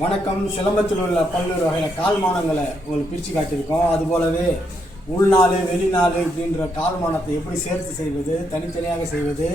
வணக்கம். சிலம்பத்தில் உள்ள பல்வேறு வகையான கால்மானங்களை உங்களுக்கு பிரித்து காட்டியிருக்கோம். அதுபோலவே உள்நாள் வெளிநாள் அப்படின்ற கால்மானத்தை எப்படி சேர்த்து செய்வது தனித்தனியாக செய்வது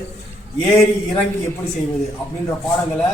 ஏறி இறங்கி எப்படி செய்வது அப்படின்ற பாடங்களை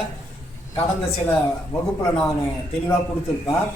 கடந்த சில வகுப்பில் நான் தெளிவாக கொடுத்துருப்பேன்.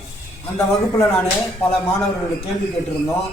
அந்த வகுப்பில் நான் பல மாணவர்களுக்கு கேள்வி கேட்டிருந்தோம்.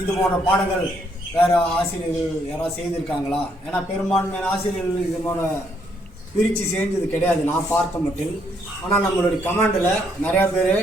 இது போன்ற பாடங்கள் வேறு ஆசிரியர்கள் யாராவது செய்திருக்காங்களா? ஏன்னா பெரும்பான்மையான ஆசிரியர்கள் இது போன்ற பிரித்து செஞ்சது கிடையாது. நான் பார்த்த மட்டும். ஆனால் நம்மளுடைய கமாண்டில் நிறையா பேர்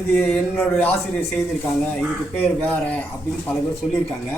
இது என்னுடைய ஆசிரியர் செய்திருக்காங்க. இதுக்கு பேர் வேறு அப்படின்னு பல பேர் சொல்லியிருக்காங்க.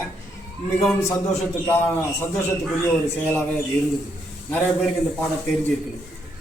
மிகவும் சந்தோஷத்துக்கான சந்தோஷத்துக்குரிய ஒரு செயலாகவே அது இருந்தது. நிறைய பேருக்கு இந்த பாடம் தெரிஞ்சிருக்கு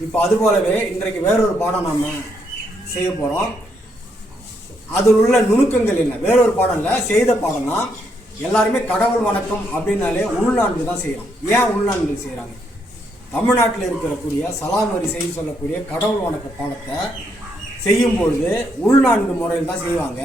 இப்போ அது போலவே இன்றைக்கு வேறொரு பாடம் நாம் செய்ய போகிறோம் அதில் உள்ள நுணுக்கங்கள் என்ன? வேறொரு பாடம் இல்லை. செய்த பாடம்னா எல்லாருமே கடவுள் வணக்கம் அப்படின்னாலே உள்நான்கு தான் செய்கிறோம் ஏன் உள்நான்கு செய்கிறாங்க தமிழ்நாட்டில் இருக்கக்கூடிய சலாம் வரிசை சொல்லக்கூடிய கடவுள் வணக்க பாடத்தை செய்யும் பொழுது உள்நான்கு முறையில் தான் செய்வாங்க.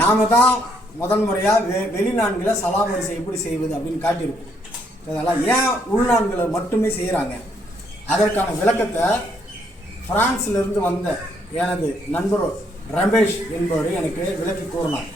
நாம தான் முதல் முறையாக வெ வெளிநான்கில் சலாம் வரிசை எப்படி செய்வது அப்படின்னு காட்டியிருக்கோம். அதெல்லாம் ஏன் உள்நான்களை மட்டுமே செய்கிறாங்க அதற்கான விளக்கத்தை பிரான்ஸ்ல வந்த எனது நண்பர் ரமேஷ் என்பவர் எனக்கு விளக்கி கூறினார்.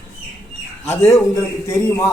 அது உங்களுக்கு தெரியுமா?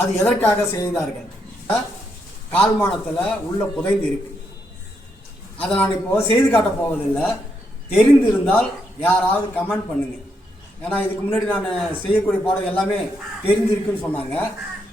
அது எதற்காக செய்தார்கள்? கால்மானத்தில் உள்ள புதைந்து இருக்கு. அதை நான் இப்போ செய்து காட்ட போவதில்லை. தெரிந்திருந்தால் யாராவது கமெண்ட் பண்ணுங்க. ஏன்னா இதுக்கு முன்னாடி நான் செய்யக்கூடிய பாடம் எல்லாமே தெரிஞ்சிருக்குன்னு சொன்னாங்க.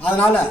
அதனால்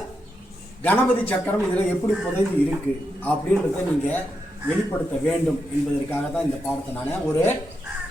கணபதி சக்கரம் இதில் எப்படி புதைந்து இருக்குது அப்படின்றத நீங்கள் வெளிப்படுத்த வேண்டும் என்பதற்காக தான் இந்த பாடத்தை நான் ஒரு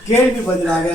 கேள்வி பதிலாக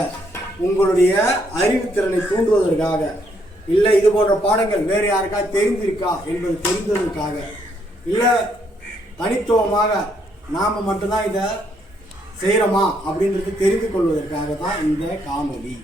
உங்களுடைய அறிவுத்திறனை தூண்டுவதற்காக இல்லை இது போன்ற பாடங்கள் வேறு யாருக்கா தெரிந்திருக்கா என்பது தெரிந்ததற்காக இல்லை தனித்துவமாக நாம் மட்டும்தான் இதை செய்கிறோமா அப்படின்றது தெரிந்து கொள்வதற்காக தான் இந்த காமெடி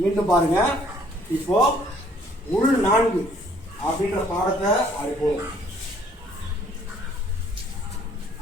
மீண்டும் பாருங்க. இப்போ உள் நான்கு அப்படின்ற பாடத்தை அடிப்போம்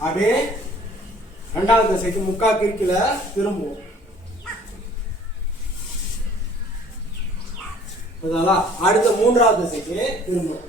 அப்படியே ரெண்டாவது திசைக்கு முக்கா கிறுக்கில திரும்புவோம். அடுத்த மூன்றாவது திசைக்கு திரும்புவோம்.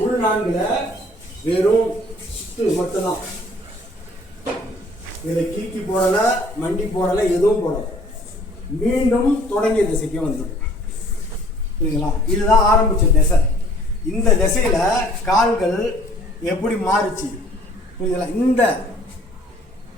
உள் நான்குல வெறும் சுத்து மட்டும்தான். இதுல கீக்கி போடல மண்டி போடல எதுவும் போடல. மீண்டும் தொடங்கிய திசைக்கு வந்துடும். சரிங்களா இதுதான் ஆரம்பிச்ச திசை. இந்த திசையில கால்கள் எப்படி மாறுச்சு? புரியுதுங்களா? இந்த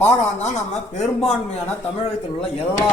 பாடம் தான் நம்ம பெரும்பான்மையான தமிழகத்தில் உள்ள எல்லா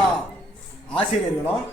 ஆசிரியர்களும்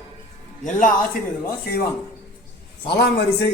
எல்லா ஆசிரியர்களும் செய்வாங்க. சலாம் வரிசை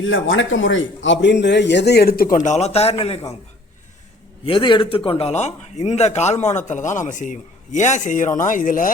இல்லை வணக்க முறை அப்படின்னு எதை எடுத்துக்கொண்டாலும் தயார் நிலைக்கு வாங்க எது எடுத்துக்கொண்டாலும் இந்த கால்மானத்தில் தான் நம்ம செய்வோம். ஏன் செய்கிறோன்னா இதில்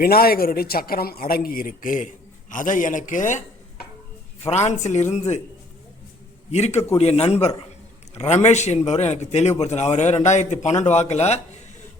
விநாயகருடைய சக்கரம் அடங்கி இருக்கு. அதை எனக்கு ஃப்ரான்ஸில் இருந்து இருக்கக்கூடிய நண்பர் ரமேஷ் என்பவர் எனக்கு தெளிவுபடுத்தினார். அவர் ரெண்டாயிரத்தி பன்னெண்டு வாக்கில்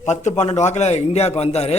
பத்து பன்னெண்டு வாக்கில் இந்தியாவுக்கு வந்தார்.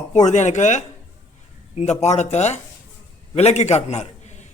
அப்பொழுது எனக்கு இந்த பாடத்தை விளக்கி காட்டினார்.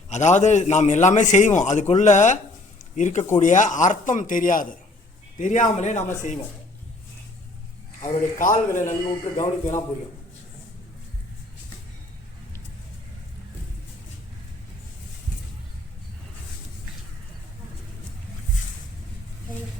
அதாவது நாம் எல்லாமே செய்வோம். அதுக்குள்ளே இருக்கக்கூடிய அர்த்தம் தெரியாது. தெரியாமலே நம்ம செய்வோம். அவருடைய கால்களை நன்கு விட்டு கவனித்தனா புரியும்.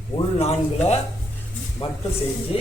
உள் நான்கில் மட்டும் செஞ்சு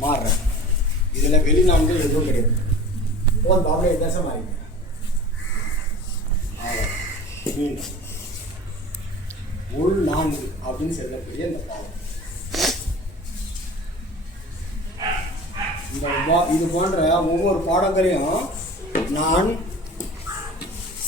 மாறுறேன். இதில் வெளி நான்கு எதுவும் கிடையாது. போன் அப்படியே தேசம் ஆகிங்க மீண்டும் உள் நான்கு அப்படின்னு சொல்லக்கூடிய இந்த பாவம். இந்த இது போன்ற ஒவ்வொரு பாடங்களையும் நான்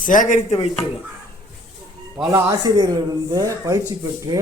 சேகரித்து வைத்துள்ளேன். பல ஆசிரியர்களிருந்து பயிற்சி பெற்று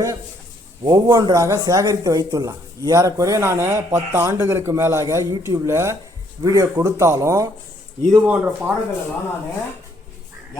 ஒவ்வொன்றாக சேகரித்து வைத்துள்ளேன். ஏறக்குறைய நான் பத்து ஆண்டுகளுக்கு மேலாக யூடியூப்பில் வீடியோ கொடுத்தாலும் இது போன்ற பாடங்களெல்லாம் நான்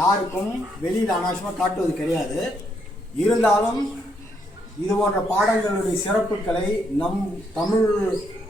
யாருக்கும் வெளியில் அனாவசியமாக காட்டுவது கிடையாது. இருந்தாலும் இது போன்ற பாடங்களுடைய சிறப்புகளை நம் தமிழ்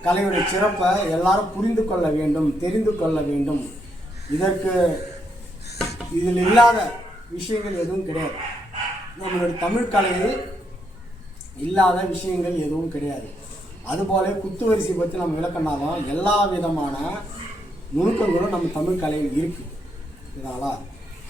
கலையுடைய சிறப்பை எல்லாரும் புரிந்து கொள்ள வேண்டும் தெரிந்து கொள்ள வேண்டும். இதற்கு இதில் இல்லாத விஷயங்கள் எதுவும் கிடையாது. நம்மளுடைய தமிழ் கலையில் இல்லாத விஷயங்கள் எதுவும் கிடையாது. அதுபோல குத்து வரிசை பற்றி நம்ம விளக்கினாலும் எல்லா விதமான நுணுக்கங்களும் நம்ம தமிழ் கலையில் இருக்குது இதனால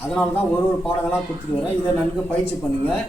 அதனால தான் ஒரு ஒரு பாடங்களாக கொடுத்துட்டு வரேன். இதை நன்கு பயிற்சி பண்ணுங்கள்